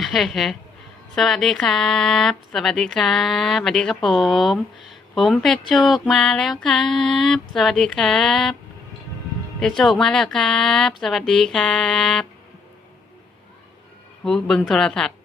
สวัสดีครับ สวัสดีครับสวัสดีครับผม ผมเพชรโชคมาแล้วครับ สวัสดีครับ เพชรโชคมาแล้วครับ สวัสดีครับหูเบิ่งโทรทัศน์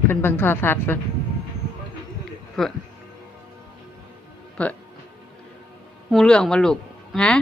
เพิ่นเบิ่งโทรทัศน์เพิ่นเพิ่นเพิ่นหูเรื่องมาลูกฮะ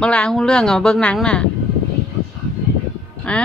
บางลาหูเรื่องเหรอเบิ่งหนังน่ะฮะ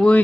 อุ้ย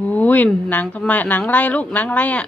อุ้ยหนังทำไมหนังไรลูกหนังไรอะ่ะ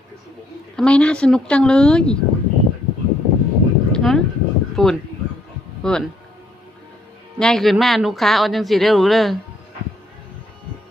ทำไมน่าสนุกจังเลยฮะปุ่นปุ่นใหญ่ขึ้นมาหนุขาเออนจังสีได้รู้เลย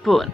ปุ่น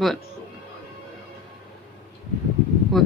ปุ่นปุ่น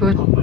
ปุ่น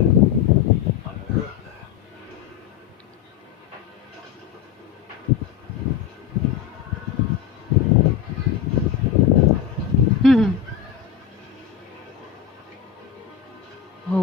โห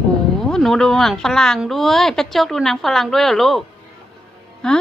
โห หนูดูหนังฝรั่งด้วยเป็ดโจกดูหนังฝรั่งด้วยเหรอลูก ฮะ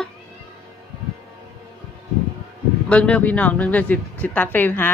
เบิ่งเด้อพี่น้องเบิ่งเด้อสิสิตัดไปหา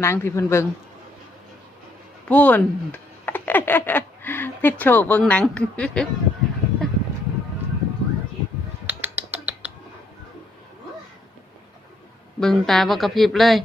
หนังที่เพิ่นเบิ่งพูนเพชรโชคเบิ่งหนัง บิ่งตาบกระพริบเลย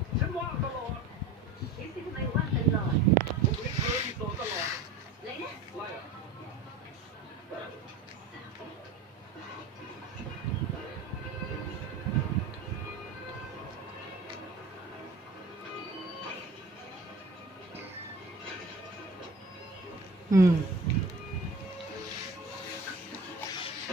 อืม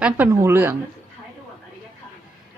ป้นเป็นหูเหลือง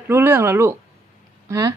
รู้เรื่องแล้วลูก ฮะ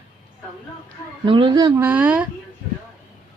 หนูรู้เรื่องแล้ว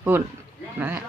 ปุ่นนั่นแหละ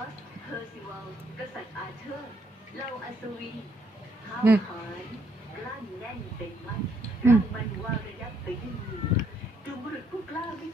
นี่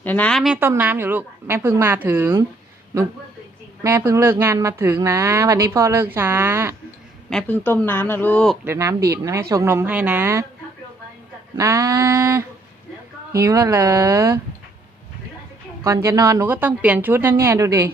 เดี๋ยวนะแม่ต้มน้ำอยู่ลูก แม่เพิ่งมาถึงหนูแม่เพิ่งเลิกงานมาถึงนะ วันนี้พ่อเลิกช้า แม่เพิ่งต้มน้ำนะลูก เดี๋ยวน้ำดิบนะแม่ชงนมให้นะ นะ หิวแล้วเหรอ ก่อนจะนอนหนูก็ต้องเปลี่ยนชุดนั่นเนี่ยดูดิ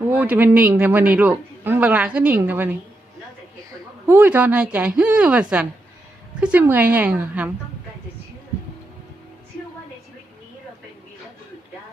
อู้จะเป็นนิ่งแต่วันนี้ลูกบางลาก็นิ่งแต่วันนี้อู้ยถอนหายใจฮือว่าสันคือจะเมื่อยแห้งเหรอครับ ได้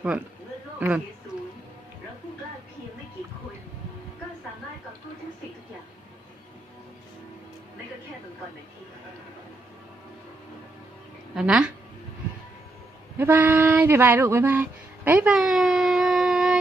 เมื่อโลกเสียศูนย์เราผู้กล้าเพียงไม่กี่คน ก็สามารถกอบกู้ทุกสิ่งทุกอย่างไม่ก็แค่มังกรนาทีแล้วนะบ๊ายบายบ๊ายบายลูกบ๊ายบายบ๊ายบาย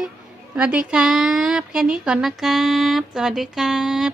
สวัสดีครับ แค่นี้ก่อนนะครับ สวัสดีครับ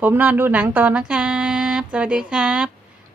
ผมนอนดูหนังต่อนะครับ สวัสดีครับ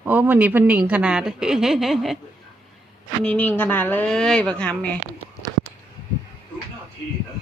โอ้มันนี้เพันหนิงขนาด นิ่งขนาดเลยบักคำไงรู้หน้าที่นะ